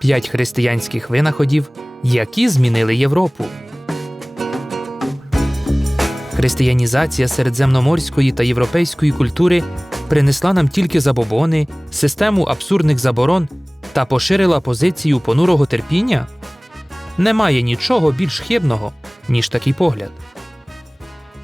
П'ять християнських винаходів, які змінили Європу. Християнізація середземноморської та європейської культури принесла нам тільки забобони, систему абсурдних заборон та поширила позицію понурого терпіння? Немає нічого більш хибного, ніж такий погляд.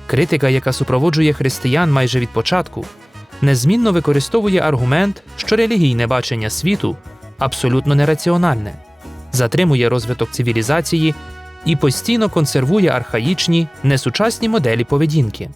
Критика, яка супроводжує християн майже від початку, незмінно використовує аргумент, що релігійне бачення світу абсолютно нераціональне, затримує розвиток цивілізації і постійно консервує архаїчні, несучасні моделі поведінки.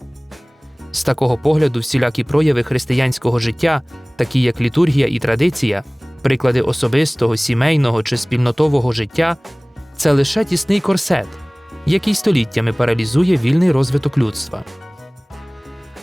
З такого погляду всілякі прояви християнського життя, такі як літургія і традиція, приклади особистого, сімейного чи спільнотового життя, це лише тісний корсет, який століттями паралізує вільний розвиток людства.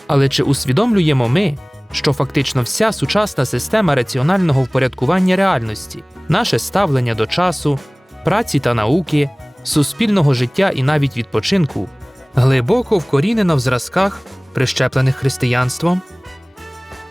Але чи усвідомлюємо ми, що фактично вся сучасна система раціонального впорядкування реальності, наше ставлення до часу, праці та науки, суспільного життя і навіть відпочинку глибоко вкорінена в зразках, прищеплених християнством?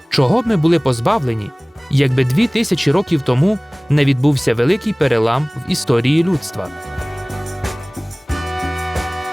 Чого б ми були позбавлені, якби дві тисячі років тому не відбувся великий перелам в історії людства?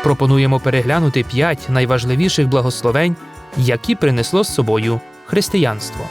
Пропонуємо переглянути п'ять найважливіших благословень, які принесло з собою християнство.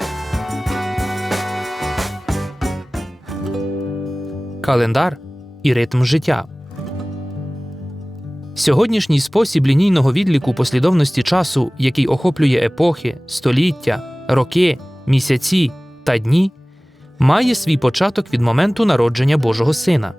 Календар і ритм життя. Сьогоднішній спосіб лінійного відліку послідовності часу, який охоплює епохи, століття, роки, місяці та дні, має свій початок від моменту народження Божого Сина.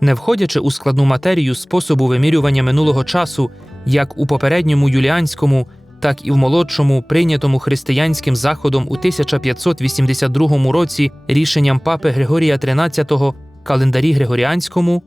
Не входячи у складну матерію способу вимірювання минулого часу, як у попередньому юліанському, так і в молодшому, прийнятому християнським заходом у 1582 році рішенням папи Григорія XIII календарі Григоріанському,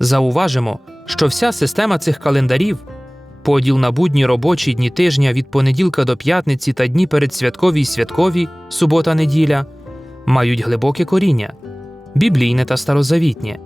зауважимо, що вся система цих календарів, поділ на будні робочі дні тижня від понеділка до п'ятниці та дні передсвяткові й святкові, субота-неділя, мають глибоке коріння, біблійне та старозавітнє,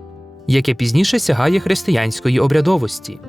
яке пізніше сягає християнської обрядовості.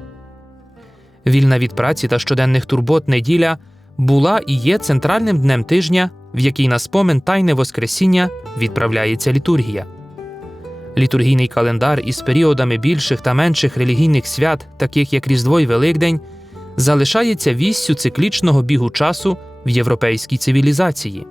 Вільна від праці та щоденних турбот неділя була і є центральним днем тижня, в який на спомин Тайне Воскресіння відправляється літургія. Літургійний календар із періодами більших та менших релігійних свят, таких як Різдво й Великдень, залишається віссю циклічного бігу часу в європейській цивілізації.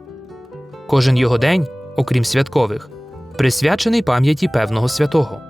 Кожен його день, окрім святкових, присвячений пам'яті певного святого.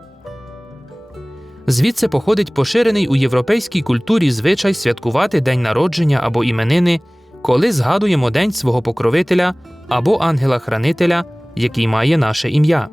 Звідси походить поширений у європейській культурі звичай святкувати день народження або іменини, коли згадуємо день свого покровителя або ангела-хранителя, який має наше ім'я.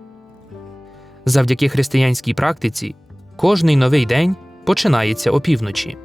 Завдяки християнській практиці кожний новий день починається опівночі.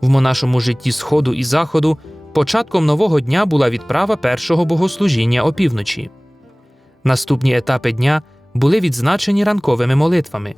В монашому житті Сходу і Заходу початком нового дня була відправа першого богослужіння опівночі. Наступні етапи дня були відзначені ранковими молитвами,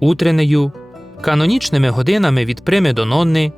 утренею, канонічними годинами від прими до нонни,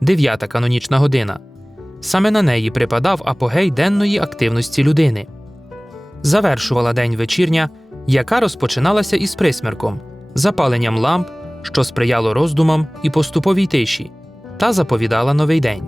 дев'ята канонічна година. Саме на неї припадав апогей денної активності людини. Завершувала день вечірня яка розпочиналася із присмерком, запаленням ламп, що сприяло роздумам і поступовій тиші, та заповідала новий день.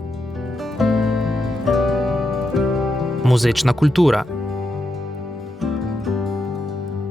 Музична культура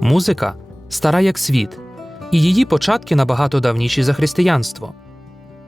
Музика стара як світ, і її початки набагато давніші за християнство.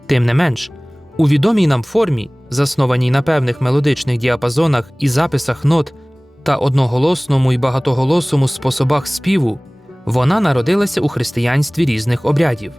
Тим не менш, у відомій нам формі, заснованій на певних мелодичних діапазонах і записах нот та одноголосному і багатоголосому способах співу, вона народилася у християнстві різних обрядів.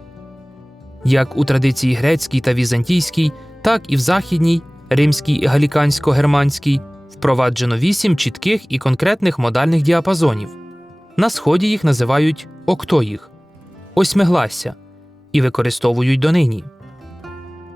Як у традиції грецькій та візантійській, так і в західній, римській і галікансько-германській впроваджено вісім чітких і конкретних модальних діапазонів. На сході їх називають октоїх осьмигласся і використовують донині.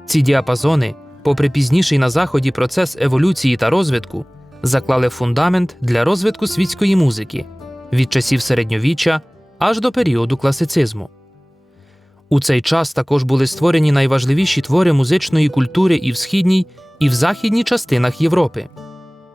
Ці діапазони, попри пізніший на заході процес еволюції та розвитку, заклали фундамент для розвитку світської музики від часів середньовіччя аж до періоду класицизму. У цей час також були створені найважливіші твори музичної культури і в східній, і в західній частинах Європи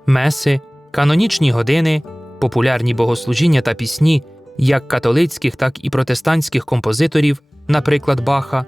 меси, канонічні години, популярні богослужіння та пісні як католицьких, так і протестантських композиторів, наприклад, Баха,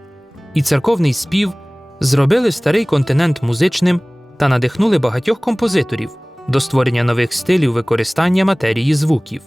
і церковний спів зробили старий континент музичним та надихнули багатьох композиторів, до створення нових стилів використання матерії звуків.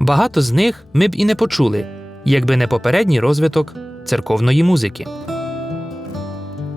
Багато з них ми б і не почули, якби не попередній розвиток церковної музики.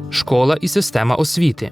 Школа і система освіти.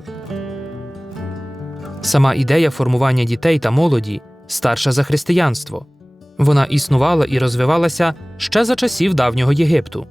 Сама ідея формування дітей та молоді старша за християнство. Вона існувала і розвивалася ще за часів давнього Єгипту.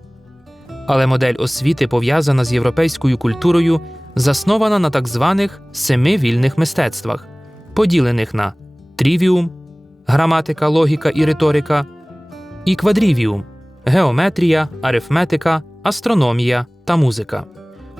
Але модель освіти, пов'язана з європейською культурою, заснована на так званих семи вільних мистецтвах, поділених на трівіум, граматика, логіка і риторика, і квадрівіум геометрія, арифметика, астрономія та музика.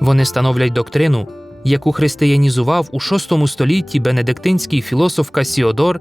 Вони становлять доктрину, яку християнізував у VI столітті бенедиктинський філософ Касіодор,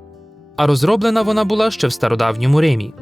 а розроблена вона була ще в стародавньому Римі.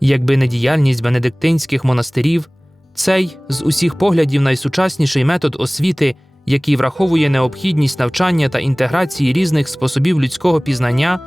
Якби не діяльність бенедиктинських монастирів, цей з усіх поглядів найсучасніший метод освіти, який враховує необхідність навчання та інтеграції різних способів людського пізнання,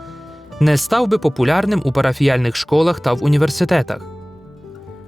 не став би популярним у парафіяльних школах та в університетах.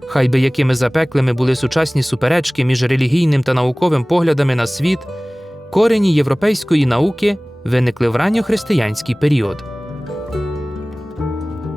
Хай би якими запеклими були сучасні суперечки між релігійним та науковим поглядами на світ, корені європейської науки виникли в ранньохристиянський період.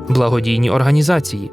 Благодійні організації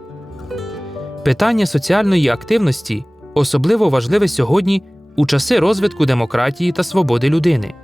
питання соціальної активності особливо важливе сьогодні у часи розвитку демократії та свободи людини.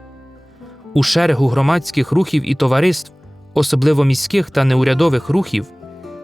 У шерегу громадських рухів і товариств, особливо міських та неурядових рухів,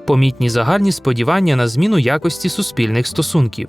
помітні загальні сподівання на зміну якості суспільних стосунків.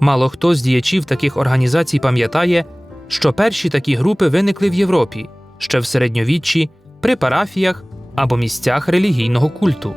Мало хто з діячів таких організацій пам'ятає, що перші такі групи виникли в Європі ще в середньовіччі при парафіях або місцях релігійного культу.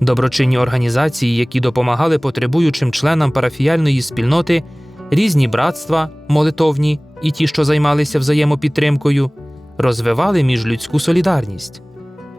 Доброчинні організації, які допомагали потребуючим членам парафіяльної спільноти, різні братства, молитовні і ті, що займалися взаємопідтримкою, розвивали міжлюдську солідарність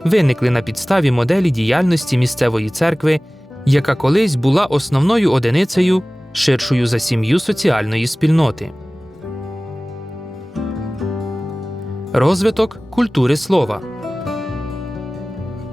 виникли на підставі моделі діяльності місцевої церкви, яка колись була основною одиницею ширшою за сім'ю соціальної спільноти. Розвиток культури слова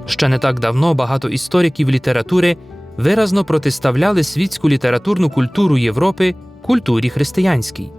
ще не так давно багато істориків літератури виразно протиставляли світську літературну культуру Європи культурі християнській.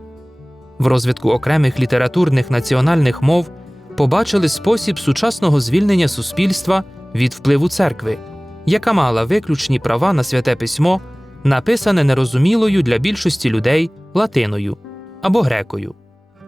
В розвитку окремих літературних національних мов побачили спосіб сучасного звільнення суспільства від впливу церкви, яка мала виключні права на святе письмо, написане нерозумілою для більшості людей латиною або грекою.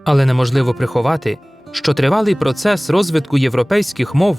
Але неможливо приховати, що тривалий процес розвитку європейських мов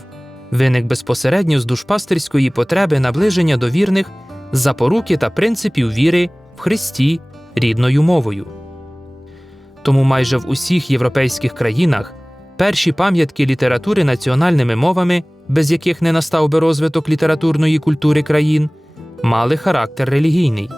виник безпосередньо з душпастерської потреби наближення до вірних запоруки та принципів віри в Христі рідною мовою. Тому майже в усіх європейських країнах перші пам'ятки літератури національними мовами, без яких не настав би розвиток літературної культури країн, мали характер релігійний.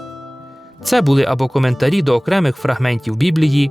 Це були або коментарі до окремих фрагментів Біблії,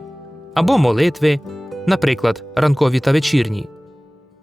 або молитви, наприклад, ранкові та вечірні,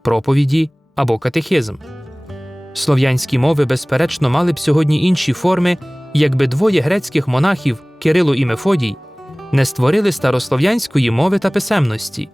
проповіді або катехизм. Слов'янські мови, безперечно, мали б сьогодні інші форми, якби двоє грецьких монахів Кирило і Мефодій не створили старослов'янської мови та писемності,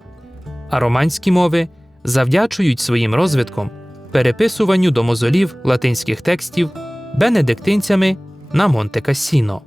а романські мови завдячують своїм розвитком переписуванню до мозолів латинських текстів бенедиктинцями на Монте Кассіно.